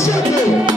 Mississippi.